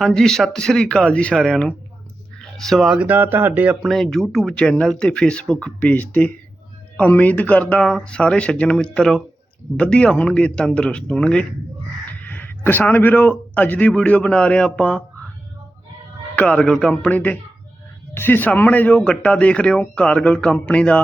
ਹਾਂਜੀ, ਸਤਿ ਸ਼੍ਰੀ ਅਕਾਲ ਜੀ ਸਾਰਿਆਂ ਨੂੰ। ਸਵਾਗਤ ਆ ਤੁਹਾਡੇ ਆਪਣੇ YouTube ਚੈਨਲ ਤੇ Facebook ਪੇਜ ਤੇ। ਉਮੀਦ ਕਰਦਾ ਸਾਰੇ ਸੱਜਣ ਮਿੱਤਰ ਵਧੀਆ ਹੋਣਗੇ, ਤੰਦਰੁਸਤ ਹੋਣਗੇ। ਕਿਸਾਨ ਵੀਰੋ, ਅੱਜ ਦੀ ਵੀਡੀਓ ਬਣਾ ਰਹੇ ਹਾਂ ਆਪਾਂ ਕਾਰਗਲ ਕੰਪਨੀ ਤੇ। ਤੁਸੀਂ ਸਾਹਮਣੇ ਜੋ ਗੱਟਾ ਦੇਖ ਰਹੇ ਹੋ, ਕਾਰਗਲ ਕੰਪਨੀ ਦਾ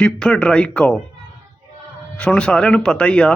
ਹਿਫਰ ਡਰਾਈ ਕਾਓ ਤੁਹਾਨੂੰ ਸਾਰਿਆਂ ਨੂੰ ਪਤਾ ਹੀ ਆ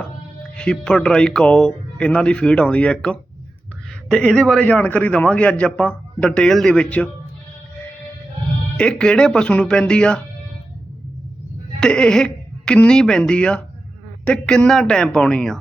ਹਿਫਰ ਡਰਾਈ ਕਾਓ ਇਹਨਾਂ ਦੀ ਫੀਡ ਆਉਂਦੀ ਹੈ ਇੱਕ। ਤੇ ਇਹਦੇ ਬਾਰੇ ਜਾਣਕਾਰੀ ਦਵਾਂਗੇ ਅੱਜ ਆਪਾਂ ਡਿਟੇਲ ਦੇ ਵਿੱਚ। ਇਹ ਕਿਹੜੇ ਪਸ਼ੂ ਨੂੰ ਪੈਂਦੀ ਆ? ਤੇ ਇਹ ਕਿੰਨੀ ਪੈਂਦੀ ਆ? ਤੇ ਕਿੰਨਾ ਟਾਈਮ ਪਾਉਣੀ ਆ?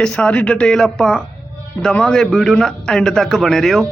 ਇਹ ਸਾਰੀ ਡਿਟੇਲ ਆਪਾਂ ਦਵਾਂਗੇ ਵੀਡੀਓ ਨਾਲ ਐਂਡ ਤੱਕ ਬਣੇ ਰਹੋ।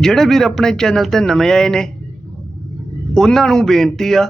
ਜਿਹੜੇ ਵੀਰ ਆਪਣੇ ਚੈਨਲ ਤੇ ਨਵੇਂ ਆਏ ਨੇ, ਉਹਨਾਂ ਨੂੰ ਬੇਨਤੀ ਆ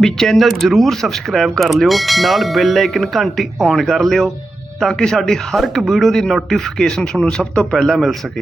ਵੀ ਚੈਨਲ ਜ਼ਰੂਰ ਸਬਸਕ੍ਰਾਈਬ ਕਰ ਲਿਓ, ਨਾਲ ਬੈਲ ਆਈਕਨ ਘੰਟੀ ਔਨ ਕਰ ਲਿਓ। ਤਾਂ ਕਿ ਸਾਡੀ ਹਰ ਇੱਕ ਵੀਡੀਓ ਦੀ ਨੋਟੀਫਿਕੇਸ਼ਨ ਤੁਹਾਨੂੰ ਸਭ ਤੋਂ ਪਹਿਲਾਂ ਮਿਲ ਸਕੇ।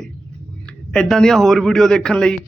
ਇਦਾਂ ਦੀਆਂ ਹੋਰ ਵੀਡੀਓ ਦੇਖਣ ਲਈ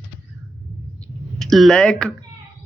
ਲਾਈਕ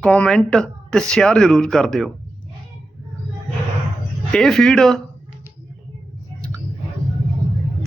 ਕਮੈਂਟ ਤੇ ਸ਼ੇਅਰ ਜ਼ਰੂਰ ਕਰ ਦਿਓ। ਇਹ ਫੀਡ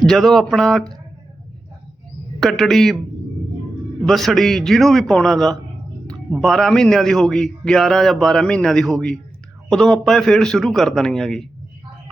ਜਦੋਂ ਆਪਣਾ ਕਟੜੀ, ਬਸੜੀ ਜਿਹਨੂੰ ਵੀ ਪਾਉਣਾਗਾ 12 ਮਹੀਨਿਆਂ ਦੀ ਹੋਗੀ 11 ਜਾਂ 12 ਮਹੀਨਿਆਂ ਦੀ ਹੋਗੀ ਉਦੋਂ ਆਪਾਂ ਇਹ ਫੀਡ ਸ਼ੁਰੂ ਕਰ ਦੇਣੀ ਹੈਗੀ।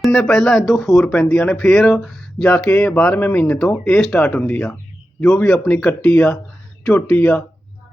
ਮਹੀਨੇ ਪਹਿਲਾਂ ਇਦੋਂ ਹੋਰ ਪੈਂਦੀਆਂ ਨੇ, ਫਿਰ ਜਾ ਕੇ 12ਵੇਂ ਮਹੀਨੇ ਤੋਂ ਇਹ ਸਟਾਰਟ ਹੁੰਦੀ ਆ। ਜੋ ਵੀ ਆਪਣੀ ਕੱਟੀ ਆ, ਝੋਟੀ ਆ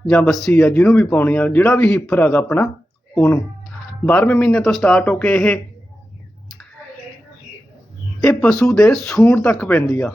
ਜਾਂ ਬੱਸੀ ਆ, ਜਿਹਨੂੰ ਵੀ ਪਾਉਣੀ ਆ, ਜਿਹੜਾ ਵੀ ਹੀਫਰ ਹੈਗਾ ਆਪਣਾ, ਉਹਨੂੰ। 12ਵੇਂ ਮਹੀਨੇ ਤੋਂ ਸਟਾਰਟ ਹੋ ਕੇ ਇਹ ਇਹ ਪਸ਼ੂ ਦੇ ਸੂਣ ਤੱਕ ਪੈਂਦੀ ਆ।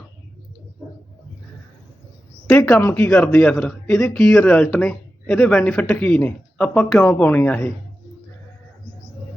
ਤੇ ਕੰਮ ਕੀ ਕਰਦੀ ਆ ਫਿਰ? ਇਹਦੇ ਕੀ ਰਿਜ਼ਲਟ ਨੇ? ਇਹਦੇ ਬੈਨੀਫਿਟ ਕੀ ਨੇ? ਆਪਾਂ ਕਿਉਂ ਪਾਉਣੀ ਆ ਇਹ?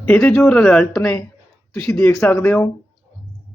ਇਹਦੇ ਜੋ ਰਿਜ਼ਲਟ ਨੇ ਤੁਸੀਂ ਦੇਖ ਸਕਦੇ ਹੋ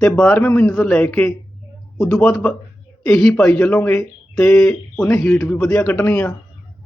ਤੇ 12ਵੇਂ ਮਹੀਨੇ ਤੋਂ ਲੈ ਕੇ ਉਦੋਂ ਬਾਅਦ ਬ- ਇਹੀ ਪਾਈ ਚੱਲੋਗੇ ਤੇ ਉਹਨੇ ਹੀਟ ਵੀ ਵਧੀਆ ਕੱਢਣੀ ਆ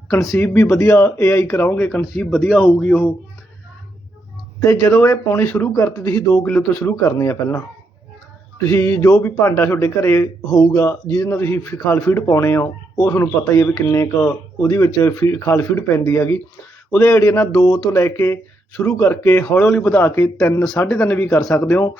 ਕਨਸੀਵ ਵੀ ਵਧੀਆ ਏਆਈ ਕਰਾਓਗੇ ਕਨਸੀਵ ਵਧੀਆ ਹੋਊਗੀ ਉਹ। ਤੇ ਜਦੋਂ ਇਹ ਪਾਉਣੀ ਸ਼ੁਰੂ ਕਰਤੀ, ਤੁਸੀਂ 2 ਕਿਲੋ ਤੋਂ ਸ਼ੁਰੂ ਕਰਨੀ ਆ ਪਹਿਲਾਂ। ਤੁਸੀਂ ਜੋ ਵੀ ਭਾਂਡਾ ਤੁਹਾਡੇ ਘਰੇ ਹੋਊਗਾ, ਜਿਹਦੇ ਨਾਲ ਤੁਸੀਂ ਫੀ- ਖਾਲ ਫੀਡ ਪਾਉਣੇ ਹੋ ਉਹ ਤੁਹਾਨੂੰ ਪਤਾ ਹੀ ਹੈ ਵੀ ਕਿੰਨੇ ਕ ਉਹਦੇ ਵਿੱਚ ਫੀ- ਖਾਲ ਫੀਡ ਪੈਂਦੀ ਹੈਗੀ। ਉਹਦੇ ਆਈਡੀਆ ਨਾਲ 2 ਤੋਂ ਲੈ ਕੇ ਸ਼ੁਰੂ ਕਰਕੇ ਹੌਲੀ ਹੌਲੀ ਵਧਾ ਕੇ 3 3.5 ਵੀ ਕਰ ਸਕਦੇ ਹੋ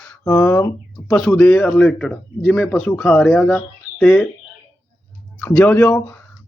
ਪਸ਼ੂ ਦੇ ਰਿਲੇਟਡ ਜਿਵੇਂ ਪਸ਼ੂ ਖਾ ਰਿਹਾ ਗਾ ਅਤੇ ਜਿਉਂ-ਜਿਉਂ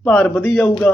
ਭਾਰ ਵਧੀ ਜਾਊਗਾ,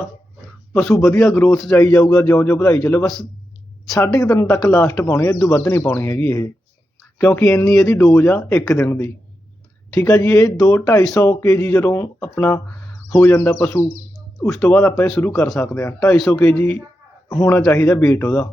ਪਸ਼ੂ ਵਧੀਆ ਗਰੋਥ 'ਚ ਆਈ ਜਾਊਗਾ, ਜਿਉਂ-ਜਿਉਂ ਵਧਾਈ ਚੱਲੋ, ਬਸ ਸਾਢੇ ਕੁ ਤਿੰਨ ਤੱਕ ਲਾਸਟ ਪਾਉਣੀ ਹੈ, ਇਹ ਤੋਂ ਵੱਧ ਨਹੀਂ ਪਾਉਣੀ ਹੈਗੀ ਇਹ, ਕਿਉਂਕਿ ਇੰਨੀ ਇਹਦੀ ਡੋਜ਼ ਆ ਇੱਕ ਦਿਨ ਦੀ, ਠੀਕ ਆ ਜੀ, ਇਹ 2 250 ਕੇਜੀ ਜਦੋਂ ਆਪਣਾ ਹੋ ਜਾਂਦਾ ਪਸ਼ੂ, ਉਸ ਤੋਂ ਬਾਅਦ ਆਪਾਂ ਇਹ ਸ਼ੁਰੂ ਕਰ ਸਕਦੇ ਹਾਂ 250 ਕੇਜੀ ਹੋਣਾ ਚਾਹੀਦਾ weight ਉਹਦਾ।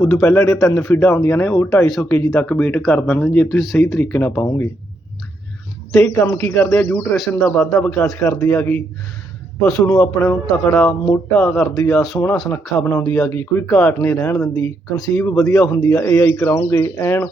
ਉਦੋਂ ਪਹਿਲਾਂ ਜਿਹੜੀਆਂ ਤਿੰਨ ਫੀਡਾਂ ਆਉਂਦੀਆਂ ਨੇ, ਉਹ ਢਾਈ ਸੌ ਕੇ ਜੀ ਤੱਕ ਵੇਟ ਕਰ ਦਿੰਦੇ ਜੇ ਤੁਸੀਂ ਸਹੀ ਤਰੀਕੇ ਨਾਲ ਪਾਓਗੇ। ਤੇ ਇਹ ਕੰਮ ਕੀ ਕਰਦੇ ਆ? ਨਿਊਟ੍ਰੀਸ਼ਨ ਦਾ ਵਾਧਾ ਵਿਕਾਸ ਕਰਦੀ ਆ ਹੈਗੀ ਪਸ਼ੂ ਨੂੰ ਆਪਣੇ ਨੂੰ ਤਕੜਾ, ਮੋਟਾ ਕਰਦੀ ਆ, ਸੋਹਣਾ ਸੁਨੱਖਾ ਬਣਾਉਂਦੀ ਆ ਹੈਗੀ ਕੋਈ ਘਾਟ ਨਹੀਂ ਰਹਿਣ ਦਿੰਦੀ। ਕਨਸੀਵ ਵਧੀਆ ਹੁੰਦੀ ਆ ਏਆਈ ਕਰਾਉਂਗੇ ਐਨ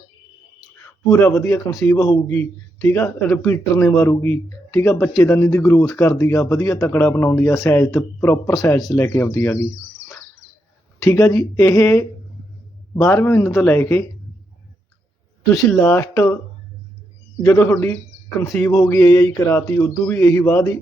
ਪੂਰਾ ਵਧੀਆ ਕਨਸੀਵ ਹੋਊਗੀ, ਠੀਕ ਆ? ਰਿਪੀਟਰ ਨੇ ਮਾਰੂਗੀ, ਠੀਕ ਆ? ਬੱਚੇਦਾਨੀ ਦੀ ਗਰੋਥ ਕਰਦੀ ਆ, ਵਧੀਆ ਤਕੜਾ ਬਣਾਉਂਦੀ ਆ ਸਾਈਜ਼ ਤੇ ਪ੍ਰੋਪਰ ਸਾਈਜ਼ 'ਚ ਲੈ ਕੇ ਆਉਂਦੀ ਹੈਗੀ ਠੀਕ ਆ ਜੀ? ਇਹ 12ਵੇਂ ਮਹੀਨੇ ਤੋਂ ਲੈ ਕੇ ਤੁਸੀਂ ਲਾਸਟ ਜਦੋਂ ਤੁਹਾਡੀ ਕਨਸੀਵ ਹੋ ਗਈ ਏਆਈ ਕਰਾਤੀ, ਉਦੋਂ ਵੀ ਇਹੀ ਬਾਅਦ ਹੀ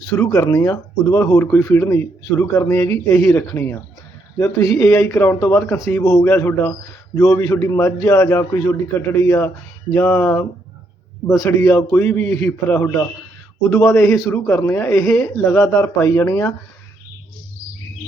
ਸ਼ੁਰੂ ਕਰਨੀ ਆ, ਉਦੋਂ ਬਾਅਦ ਹੋਰ ਕੋਈ ਫੀਡ ਨਹੀਂ ਸ਼ੁਰੂ ਕਰਨੀ ਹੈਗੀ, ਇਹੀ ਰੱਖਣੀ ਆ। ਜਦੋਂ ਤੁਸੀਂ ਏਆਈ ਕਰਾਉਣ ਤੋਂ ਬਾਅਦ ਕਨਸੀਵ ਹੋ ਗਿਆ ਤੁਹਾਡਾ, ਜੋ ਵੀ ਤੁਹਾਡੀ ਮੱਝ ਆ ਜਾਂ ਕੋਈ ਤੁਹਾਡੀ ਕਟੜੀ ਆ ਜਾਂ ਬਸੜੀ ਆ, ਕੋਈ ਵੀ ਹੀਫਰ ਆ ਤੁਹਾਡਾ, ਉਦੋਂ ਬਾਅਦ ਇਹ ਸ਼ੁਰੂ ਕਰਨੇ ਆ, ਇਹ ਲਗਾਤਾਰ ਪਾਈ ਜਾਣੀ ਆ।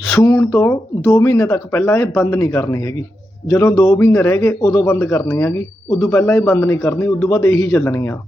ਸੂਣ ਤੋਂ 2 ਮਹੀਨੇ ਤੱਕ ਪਹਿਲਾਂ ਇਹ ਬੰਦ ਨਹੀਂ ਕਰਨੀ ਹੈਗੀ। ਜਦੋਂ 2 ਮਹੀਨੇ ਰਹਿ ਗਏ, ਉਦੋਂ ਬੰਦ ਕਰਨੀ ਹੈਗੀ। ਉਦੋਂ ਪਹਿਲਾਂ ਇਹ ਬੰਦ ਨਹੀਂ ਕਰਨੀ, ਉਦੋਂ ਬਾਅਦ ਇਹੀ ਚੱਲਣੀ ਆ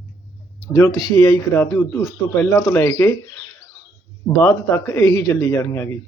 ਜਦੋਂ ਤੁਸੀਂ ਏਆਈ ਕਰਾਤੀ, ਉਦ- ਉਸ ਤੋਂ ਪਹਿਲਾਂ ਤੋਂ ਲੈ ਕੇ ਬਾਅਦ ਤੱਕ ਇਹੀ ਚੱਲੀ ਜਾਣੀ ਹੈਗੀ।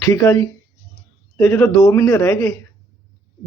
ਠੀਕ ਆ ਜੀ? ਤੇ ਜਦੋਂ 2 ਮਹੀਨੇ ਰਹਿ ਗਏ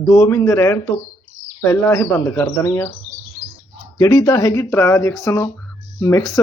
2 ਮਹੀਨੇ ਰਹਿਣ ਤੋਂ ਪਹਿਲਾਂ ਇਹ ਬੰਦ ਕਰ ਦੇਣੀ ਆ। ਜਿਹੜੀ ਤਾਂ ਹੈਗੀ ਟ੍ਰਾਂਜੈਕਸ਼ਨ ਮਿਕਸ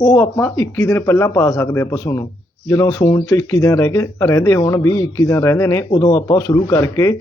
ਉਹ ਆਪਾਂ 21 ਦਿਨ ਪਹਿਲਾਂ ਪਾ ਸਕਦੇ ਆ ਪਸ਼ੂ ਨੂੰ। ਜਦੋਂ ਸੂਣ ਚ 21 ਦਿਨ ਰਹਿ ਗਏ, ਰਹਿੰਦੇ ਹੋਣ 20 21 ਦਿਨ ਰਹਿੰਦੇ ਨੇ, ਉਦੋਂ ਆਪਾਂ ਸ਼ੁਰੂ ਕਰਕੇ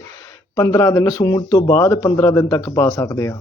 15 ਦਿਨ ਸੂਣ ਤੋਂ ਬਾਅਦ 15 ਦਿਨ ਤੱਕ ਪਾ ਸਕਦੇ ਆ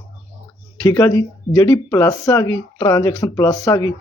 ਠੀਕ ਆ ਜੀ? ਜਿਹੜੀ ਪਲੱਸ ਆ ਗਈ ਟ੍ਰਾਂਜੈਕਸ਼ਨ ਪਲੱਸ ਆ ਗਈ,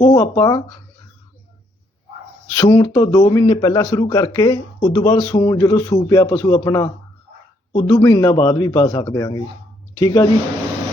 ਉਹ ਆਪਾਂ ਸੂਣ ਤੋਂ 2 ਮਹੀਨੇ ਪਹਿਲਾਂ ਸ਼ੁਰੂ ਕਰਕੇ, ਉਦੋਂ ਬਾਅਦ ਸੂਣ ਜਦੋਂ ਸੂ ਪਿਆ ਪਸ਼ੂ ਆਪਣਾ, ਉਦੋਂ ਮਹੀਨਾ ਬਾਅਦ ਵੀ ਪਾ ਸਕਦੇ ਆਂਗੇ। ਠੀਕ ਆ ਜੀ?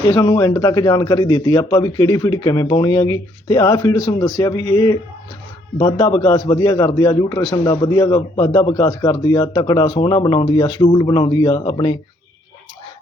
ਇਹ ਸਾਨੂੰ ਐਂਡ ਤੱਕ ਜਾਣਕਾਰੀ ਦਿੱਤੀ। ਆਪਾਂ ਵੀ ਕਿਹੜੀ ਫੀਡ ਕਿਵੇਂ ਪਾਉਣੀ ਹੈਗੀ? ਤੇ ਆਹ ਫੀਡ ਤੁਹਾਨੂੰ ਦੱਸਿਆ ਵੀ ਇਹ ਵਾਧਾ ਵਿਕਾਸ ਵਧੀਆ ਕਰਦੀ ਆ ਨਿਊਟ੍ਰੀਸ਼ਨ ਦਾ ਵਧੀਆ ਗ- ਵਾਧਾ ਵਿਕਾਸ ਕਰਦੀ ਆ, ਤਕੜਾ ਸੋਹਣਾ ਬਣਾਉਂਦੀ ਆ, ਸਟੂਲ ਬਣਾਉਂਦੀ ਆ, ਆਪਣੇ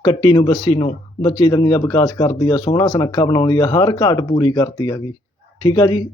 ਕੱਟੀ ਨੂੰ, ਬੱਸੀ ਨੂੰ, ਬੱਚੇ ਦਾ ਵਿਕਾਸ ਕਰਦੀ ਆ, ਸੋਹਣਾ ਸੁਨੱਖਾ ਬਣਾਉਂਦੀ ਆ, ਹਰ ਘਾਟ ਪੂਰੀ ਕਰਦੀ ਹੈਗੀ। ਠੀਕ ਆ ਜੀ?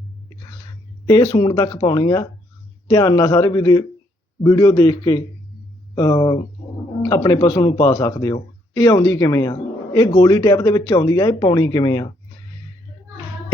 ਇਹ ਸੂਣ ਤੱਕ ਪਾਉਣੀ ਆ। ਧਿਆਨ ਨਾਲ ਸਾਰੇ ਵੀਡੀਓ ਵੀਡੀਓ ਦੇਖ ਕੇ ਆਪਣੇ ਪਸ਼ੂ ਨੂੰ ਪਾ ਸਕਦੇ ਹੋ। ਇਹ ਆਉਂਦੀ ਕਿਵੇਂ ਆ? ਇਹ ਗੋਲੀ ਟੈਪ ਦੇ ਵਿੱਚ ਆਉਂਦੀ ਆ, ਇਹ ਪਾਉਣੀ ਕਿਵੇਂ ਆ?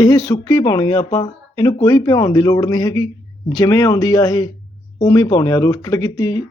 ਇਹ ਸੁੱਕੀ ਪਾਉਣੀ ਆ ਆਪਾਂ। ਇਹਨੂੰ ਕੋਈ ਭਿਉਣ ਦੀ ਲੋੜ ਨਹੀਂ ਹੈਗੀ। ਜਿਵੇਂ ਆਉਂਦੀ ਆ ਇਹ, ਉਵੇਂ ਪਾਉਣੇ ਆ, ਰੋਸਟਡ ਕੀਤੀ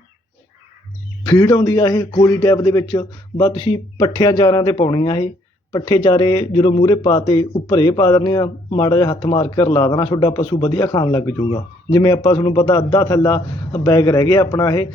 ਫੀਡ ਆਉਂਦੀ ਆ ਇਹ ਗੋਲੀ ਟੈਪ ਦੇ ਵਿੱਚ। ਬਸ ਤੁਸੀਂ ਪੱਠਿਆਂ ਚਾਰਿਆਂ ਤੇ ਪਾਉਣੀ ਆ ਇਹ। ਪੱਠੇ ਚਾਰੇ ਜਦੋਂ ਮੂਹਰੇ ਪਾਤੇ ਉੱਪਰ ਇਹ ਪਾ ਦਿੰਦੇ ਆ, ਮਾੜਾ ਜਿਹਾ ਹੱਥ ਮਾਰ ਕੇ ਲਾ ਦੇਣਾ, ਤੁਹਾਡਾ ਪਸ਼ੂ ਵਧੀਆ ਖਾਣ ਲੱਗ ਜਾਊਗਾ। ਜਿਵੇਂ ਆਪਾਂ ਤੁਹਾਨੂੰ ਪਤਾ ਅੱਧਾ ਥੱਲਾ ਬੈਗ ਰਹਿ ਗਿਆ ਆਪਣਾ ਇਹ,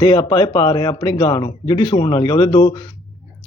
ਤੇ ਆਪਾਂ ਇਹ ਪਾ ਰਹੇ ਆ ਆਪਣੀ ਗਾਂ ਨੂੰ, ਜਿਹੜੀ ਸੂਣ ਵਾਲੀ ਆ। ਉਹਦੇ ਦੋ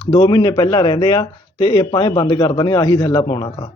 ਦੋ ਮਹੀਨੇ ਪਹਿਲਾਂ ਰਹਿੰਦੇ ਆ, ਤੇ ਇਹ ਆਪਾਂ ਇਹ ਬੰਦ ਕਰ ਦਿੰਦੇ ਆ, ਆਹੀ ਥੱਲਾ ਪਾਉਣਾ ਤਾਂ।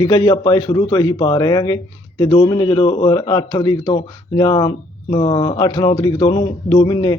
ਠੀਕ ਹੈ ਜੀ, ਆਪਾਂ ਇਹ ਸ਼ੁਰੂ ਤੋਂ ਇਹੀ ਪਾ ਰਹੇ ਆਂਗੇ ਤੇ 2 ਮਹੀਨੇ ਜਦੋਂ ਅੱਠ ਤਰੀਕ ਤੋਂ ਜਾਂ 8-9 ਤਰੀਕ ਤੋਂ ਉਹਨੂੰ ਦੋ ਮਹੀਨੇ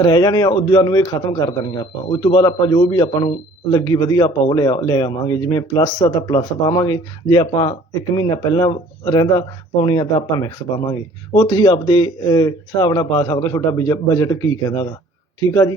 ਰਹਿ ਜਾਣੇ ਆ, ਉਦੋਂ ਨੂੰ ਇਹ ਖਤਮ ਕਰ ਦੇਣੀ ਆ ਆਪਾਂ। ਉਸ ਤੋਂ ਬਾਅਦ ਆਪਾਂ ਜੋ ਵੀ ਆਪਾਂ ਨੂੰ ਲੱਗੀ ਵਧੀਆ ਆਪਾਂ ਉਹ ਲਿਆ, ਲੈ ਆਵਾਂਗੇ। ਜਿਵੇਂ ਪਲੱਸ ਆ ਤਾਂ ਪਲੱਸ ਪਾਵਾਂਗੇ। ਜੇ ਆਪਾਂ ਇੱਕ ਮਹੀਨਾ ਪਹਿਲਾਂ ਰਹਿੰਦਾ ਪਾਉਣੀ ਆ ਤਾਂ ਆਪਾਂ ਮਿਕਸ ਪਾਵਾਂਗੇ। ਉਹ ਤੁਸੀਂ ਆਪਦੇ ਹਿਸਾਬ ਨਾਲ ਪਾ ਸਕਦੇ ਹੋ, ਤੁਹਾਡਾ ਬਜਟ ਕੀ ਕਹਿੰਦਾ ਗਾ। ਠੀਕ ਆ ਜੀ?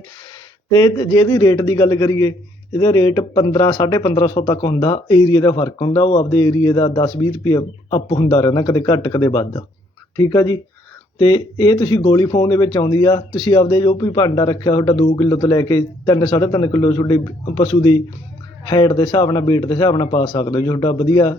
ਤੇ ਤੇ ਜੇ ਇਹਦੀ ਰੇਟ ਦੀ ਗੱਲ ਕਰੀਏ ਇਹਦਾ ਰੇਟ 15 1550 ਤੱਕ ਹੁੰਦਾ ਏਰੀਆ ਦਾ ਫ਼ਰਕ ਹੁੰਦਾ, ਉਹ ਆਪਦੇ ਏਰੀਏ ਦਾ 10 20 ਰੁਪਏ ਅਪ ਹੁੰਦਾ ਰਹਿੰਦਾ, ਕਦੇ ਘੱਟ, ਕਦੇ ਵੱਧ। ਠੀਕ ਆ ਜੀ? ਤੇ ਇਹ ਤੁਸੀਂ ਗੋਲੀ ਫੋਨ ਦੇ ਵਿੱਚ ਆਉਂਦੀ ਆ, ਤੁਸੀਂ ਆਪਦੇ ਜੋ ਵੀ ਭਾਂਡਾ ਰੱਖਿਆ ਤੁਹਾਡਾ 2 ਕਿਲੋ ਤੋਂ ਲੈ ਕੇ 3 3.5 ਕਿਲੋ ਤੁਹਾਡੇ ਪਸ਼ੂ ਦੀ ਹਾਈਟ ਦੇ ਹਿਸਾਬ ਨਾਲ, weight ਦੇ ਹਿਸਾਬ ਨਾਲ ਪਾ ਸਕਦੇ ਹੋ, ਜੋ ਤੁਹਾਡਾ ਵਧੀਆ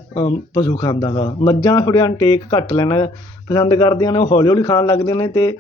ਪਸ਼ੂ ਖਾਂਦਾ ਗਾ। ਮੱਝਾਂ ਥੋੜ੍ਹੇ ਇਨਟੇਕ ਘੱਟ ਲੈਣਾ, ਪਸੰਦ ਕਰਦੀਆਂ ਨੇ, ਉਹ ਹੌਲੀ ਹੌਲੀ ਖਾਣ ਲੱਗਦੀਆਂ ਨੇ ਤੇ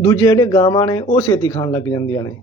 ਦੂਜੇ ਜਿਹੜੇ ਗਾਵਾਂ ਨੇ, ਉਹ ਛੇਤੀ ਖਾਣ ਲੱਗ ਜਾਂਦੀਆਂ ਨੇ।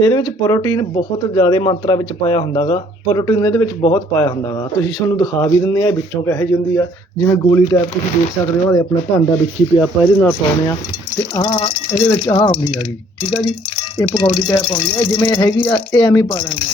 ਤੇ ਇਹਦੇ ਵਿੱਚ ਪ੍ਰੋਟੀਨ ਬਹੁਤ ਜ਼ਿਆਦਾ ਮਾਤਰਾ ਵਿੱਚ ਪਾਇਆ ਹੁੰਦਾਗਾ। ਪ੍ਰੋਟੀਨ ਇਹਦੇ ਵਿੱਚ ਬਹੁਤ ਪਾਇਆ ਹੁੰਦਾਗਾ। ਤੁਸੀਂ ਤੁਹਾਨੂੰ ਦਿਖਾ ਵੀ ਦਿੰਦੇ ਆ, ਇਹ ਵਿੱਚੋਂ ਕਿਹੋ ਜਿਹੀ ਹੁੰਦੀ ਆ। ਜਿਵੇਂ ਗੋਲੀ ਟਾਈਪ ਤੁਸੀਂ ਦੇਖ ਸਕਦੇ ਹੋ ਹਲੇ ਆਪਣਾ ਭਾਂਡਾ ਵਿੱਚ ਹੀ ਪਿਆ ਆਪਾਂ ਇਹਦੇ ਨਾਲ ਪਾਉਨੇ ਆ। ਤੇ ਆਹ ਇਹਦੇ ਵਿੱਚ ਆਹ ਆਉਂਦੀ ਹੈਗੀ, ਠੀਕ ਆ ਜੀ? ਇਹ ਪਕੌੜੀ ਟਾਈਪ ਆਉਂਦੀ ਆ। ਜਿਵੇਂ ਹੈਗੀ ਆ, ਇਹ ਐਵੇਂ ਪਾ ਦਾਂਗੇ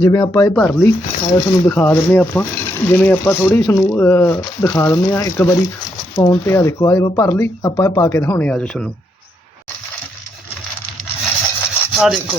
ਜਿਵੇਂ ਆਪਾਂ ਇਹ ਭਰ ਲਈ ਆਇਆ ਤੁਹਾਨੂੰ ਦਿਖਾ ਦਿੰਦੇ ਹਾਂ ਆਪਾਂ। ਜਿਵੇਂ ਆਪਾਂ ਥੋੜੀ ਤੁਹਾਨੂੰ ਦਿਖਾ ਦਿੰਦੇ ਆ, ਇੱਕ ਵਾਰੀ ਫੋਨ ਤੇ ਆ ਦੇਖੋ ਆ ਜਿਵੇਂ ਭਰ ਲਈ, ਆਪਾਂ ਇਹ ਪਾ ਕੇ ਦਿਖਾਉਣੇ ਆ ਜੋ ਤੁਹਾਨੂੰ। ਆ ਦੇਖੋ।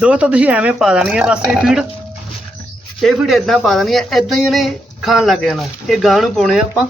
ਦੋਸਤੋ, ਤੁਸੀਂ ਐਵੇਂ ਪਾ ਦੇਣੀ ਹੈ ਬਸ ਇਹ ਫੀਡ ਇਹ ਫੀਡ ਇਦਾਂ ਪਾ ਦੇਣੀ ਹੈ ਇਦਾਂ ਹੀ ਇਹਨੇ ਖਾਣ ਲੱਗ ਜਾਣਾ। ਇਹ ਗਾਂ ਨੂੰ ਪਾਉਣੇ ਆ ਆਪਾਂ।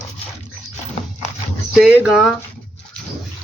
ਤੇ ਇਹ ਗਾਂ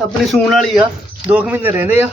ਆਪਣੀ ਸੂਣ ਵਾਲੀ ਆ 2 ਮਹੀਨੇ ਰਹਿੰਦੇ ਆ।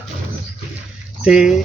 ਤੇ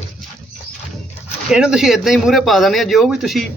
ਇਹਨੂੰ ਤੁਸੀਂ ਇਦਾਂ ਹੀ ਮੂਹਰੇ ਪਾ ਦੇਣੇ ਆ, ਜੋ ਵੀ ਤੁਸੀਂ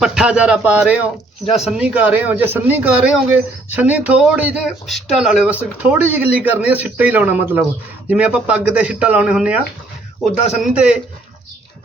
ਪੱਠਾ ਜਾਰਾ ਪਾ ਰਹੇ ਹੋ, ਜਾਂ ਸੰਨੀ ਕਰ ਰਹੇ ਹੋ। ਜੇ ਸੰਨੀ ਕਰ ਰਹੇ ਹੋਗੇ, ਸੰਨੀ ਥੋੜੀ ਜਿਹੀ ਸਿੱਟਾ ਲਾ ਲਿਓ ਬਸ। ਥੋੜੀ ਜਿਹੀ ਗਿੱਲੀ ਕਰਨੀ ਹੈ ਸਿੱਟਾ ਹੀ ਲਾਉਣਾ ਮਤਲਬ। ਜਿਵੇਂ ਆਪਾਂ ਪੱਗ ਤੇ ਸਿੱਟਾ ਲਾਉਣੇ ਹੁੰਦੇ ਆ ਉਦਾਂ ਸੰਨੀ ਤੇ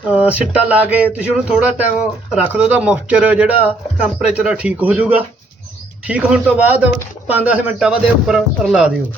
ਅਹ, ਛਿੱਟਾ ਲਾ ਕੇ ਤੁਸੀਂ ਉਹਨੂੰ ਥੋੜਾ ਟਾਈਮ ਰੱਖ ਦਿਓ ਤਾਂ ਮੋਇਸਚਰ ਜਿਹੜਾ ਟੈਂਪਰੇਚਰ ਆ ਠੀਕ ਹੋ ਜਾਊਗਾ। ਠੀਕ ਹੋਣ ਤੋਂ ਬਾਅਦ 5-10 ਮਿੰਟਾਂ ਬਾਅਦ ਇਹ ਉੱਪਰ ਰਲਾ ਦਿਓ।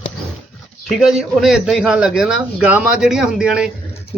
ਠੀਕ ਆ ਜੀ ਉਹਨੇ ਇਦਾਂ ਹੀ ਖਾਣ ਲੱਗ ਜਾਣਾ ਗਾਵਾਂ ਜਿਹੜੀਆਂ ਹੁੰਦੀਆਂ ਨੇ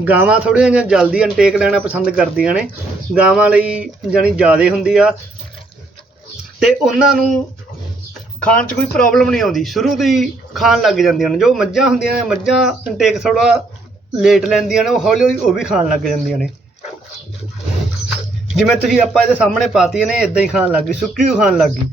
ਗਾਵਾਂ ਥੋੜ੍ਹੀਆਂ ਜਿਹੀਆਂ ਜਲਦੀ ਇਨਟੇਕ ਲੈਣਾ ਪਸੰਦ ਕਰਦੀਆਂ ਨੇ। ਗਾਵਾਂ ਲਈ ਜਾਣੀ ਜ਼ਿਆਦੇ ਹੁੰਦੀ ਆ। ਤੇ ਉਹਨਾਂ ਨੂੰ ਖਾਣ 'ਚ ਕੋਈ ਪ੍ਰੋਬਲਮ ਨਹੀਂ ਆਉਂਦੀ। ਸ਼ੁਰੂ ਤੋਂ ਹੀ ਖਾਣ ਲੱਗ ਜਾਂਦੀਆਂ ਨੇ। ਜੋ ਮੱਝਾਂ ਹੁੰਦੀਆਂ ਨੇ ਮੱਝਾਂ ਇਨਟੇਕ ਥੋੜਾ ਲੇਟ ਲੈਂਦੀਆਂ ਨੇ, ਉਹ ਹੌਲੀ ਹੌਲੀ ਉਹ ਵੀ ਖਾਣ ਲੱਗ ਜਾਂਦੀਆਂ ਨੇ। ਜਿਵੇਂ ਤੁਸੀਂ ਆਪਾਂ ਇਹਦੇ ਸਾਹਮਣੇ ਪਾਤੀ ਨੇ ਇਦਾਂ ਹੀ ਖਾਣ ਲੱਗ ਗਈ, ਸੁੱਕੀ ਹੋਈ ਖਾਣ ਲੱਗ ਗਈ।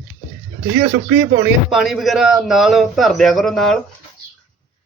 ਤੁਸੀਂ ਇਹ ਸੁੱਕੀ ਹੀ ਪਾਉਣੀ ਹੈ, ਪਾਣੀ ਵਗੈਰਾ ਨਾਲ ਭਰ ਦਿਆ ਕਰੋ ਨਾਲ।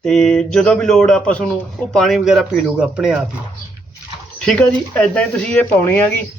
ਤੇ ਜਦੋਂ ਵੀ ਲੋੜ ਆਪਾਂ ਤੁਹਾਨੂੰ ਉਹ ਪਾਣੀ ਵਗੈਰਾ ਪੀ ਲੂਗਾ ਆਪਣੇ ਆਪ ਹੀ। ਠੀਕ ਆ ਜੀ ਐਦਾਂ ਹੀ ਤੁਸੀਂ ਇਹ ਪਾਉਣੀ ਹੈਗੀ।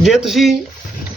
ਜੇ ਤੁਸੀਂ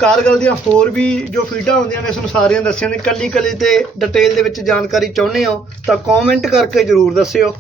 ਕਾਰਗਲ ਦੀਆਂ ਹੋਰ ਵੀ ਜੋ ਫੀਡਾਂ ਹੁੰਦੀਆਂ ਨੇ ਤੁਹਾਨੂੰ ਸਾਰੀਆਂ ਦੱਸੀਆਂ ਨੇ। ਕੱਲੀ ਕੱਲੀ ਤੇ ਡਿਟੇਲ ਦੇ ਵਿੱਚ ਜਾਣਕਾਰੀ ਚਾਹੁੰਦੇ ਹੋ ਤਾਂ ਕਮੈਂਟ ਕਰਕੇ ਜਰੂਰ ਦੱਸਿਓ।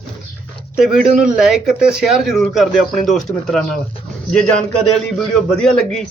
ਤੇ ਵੀਡੀਓ ਨੂੰ ਲਾਈਕ ਤੇ ਸ਼ੇਅਰ ਜਰੂਰ ਕਰ ਦਿਓ ਆਪਣੇ ਦੋਸਤ ਮਿੱਤਰਾਂ ਨਾਲ। ਜੇ ਜਾਣਕਾਰੀ ਵਾਲੀ ਵੀਡੀਓ ਵਧੀਆ ਲੱਗੀ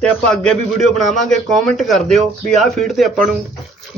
ਤੇ ਆਪਾਂ ਅੱਗੇ ਵੀ ਵੀਡੀਓ ਬਣਾਵਾਂਗੇ ਕਮੈਂਟ ਕਰ ਦਿਓ ਵੀ ਆਹ ਫੀਡ ਤੇ ਆਪਾਂ ਨੂੰ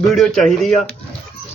ਵੀਡੀਓ ਚਾਹੀਦੀ ਆ।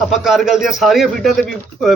ਆਪਾਂ ਕਾਰਗਲ ਦੀਆਂ ਸਾਰੀਆਂ ਫੀਡਾਂ ਤੇ ਵੀ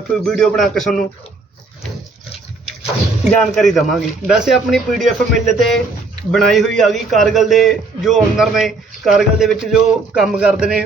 ਵੀਡੀਓ ਬਣਾ ਕੇ ਤੁਹਾਨੂੰ ਜਾਣਕਾਰੀ ਦਵਾਂਗੇ। ਵੈਸੇ ਆਪਣੀ ਪੀਡੀਐਫ ਮਿਲ ਤੇ ਬਣਾਈ ਹੋਈ ਆ ਗਈ। ਕਾਰਗਲ ਦੇ ਜੋ ਓਨਰ ਨੇ, ਕਾਰਗਲ ਦੇ ਵਿੱਚ ਜੋ ਕੰਮ ਕਰਦੇ ਨੇ,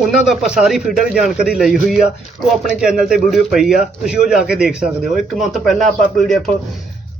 ਉਹਨਾਂ ਤੋਂ ਆਪਾਂ ਸਾਰੀ ਫੀਡਰ ਦੀ ਜਾਣਕਾਰੀ ਲਈ ਹੋਈ ਆ। ਉਹ ਆਪਣੇ ਚੈਨਲ ਤੇ ਵੀਡੀਓ ਪਈ ਆ। ਤੁਸੀਂ ਉਹ ਜਾ ਕੇ ਦੇਖ ਸਕਦੇ ਹੋ। ਇੱਕ ਮੰਥ ਪਹਿਲਾਂ ਆਪਾਂ ਪੀਡੀਐਫ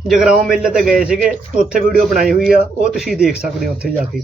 ਜਗਰਾਉਂ ਮਿਲ ਤੇ ਗਏ ਸੀਗੇ। ਉੱਥੇ ਵੀਡੀਓ ਬਣਾਈ ਹੋਈ ਆ। ਉਹ ਤੁਸੀਂ ਦੇਖ ਸਕਦੇ ਹੋ ਉੱਥੇ ਜਾ ਕੇ।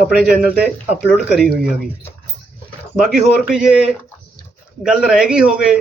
ਆਪਣੇ ਚੈਨਲ ਤੇ ਅਪਲੋਡ ਕਰੀ ਹੋਈ ਹੈਗੀ ਬਾਕੀ ਹੋਰ ਕੋਈ ਜੇ ਗੱਲ ਰਹਿ ਗਈ ਹੋਵੇ,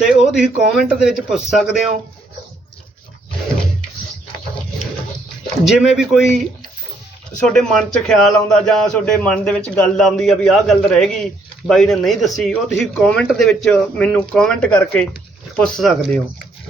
ਤੇ ਉਹ ਤੁਸੀਂ ਕਮੈਂਟ ਦੇ ਵਿੱਚ ਪੁੱਛ ਸਕਦੇ ਹੋ। ਜਿਵੇਂ ਵੀ ਕੋਈ ਤੁਹਾਡੇ ਮਨ 'ਚ ਖਿਆਲ ਆਉਂਦਾ ਜਾਂ ਤੁਹਾਡੇ ਮਨ ਦੇ ਵਿੱਚ ਗੱਲ ਆਉਂਦੀ ਆ ਵੀ ਆਹ ਗੱਲ ਰਹਿ ਗਈ, ਬਾਈ ਨੇ ਨਹੀਂ ਦੱਸੀ, ਉਹ ਤੁਸੀਂ ਕਮੈਂਟ ਦੇ ਵਿੱਚ ਮੈਨੂੰ ਕਮੈਂਟ ਕਰਕੇ ਪੁੱਛ ਸਕਦੇ ਹੋ।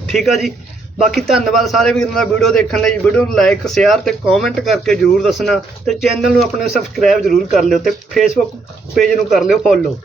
ਠੀਕ ਆ ਜੀ? ਬਾਕੀ ਧੰਨਵਾਦ ਸਾਰੇ ਵੀਰਾਂ ਦਾ ਵੀਡੀਓ ਦੇਖਣ ਲਈ। ਵੀਡੀਓ ਨੂੰ ਲਾਈਕ ਸ਼ੇਅਰ ਤੇ ਕਮੈਂਟ ਕਰਕੇ ਜਰੂਰ ਦੱਸਣਾ ਤੇ ਚੈਨਲ ਨੂੰ ਆਪਣੇ ਸਬਸਕ੍ਰਾਈਬ ਜਰੂਰ ਕਰ ਲਿਓ ਤੇ ਫੇਸਬੁੱਕ ਪੇਜ ਨੂੰ ਕਰ ਲਿਓ ਫੋਲੋ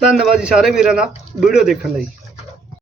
ਧੰਨਵਾਦ ਜੀ ਸਾਰੇ ਵੀਰਾਂ ਦਾ ਵੀਡੀਓ ਦੇਖਣ ਲਈ।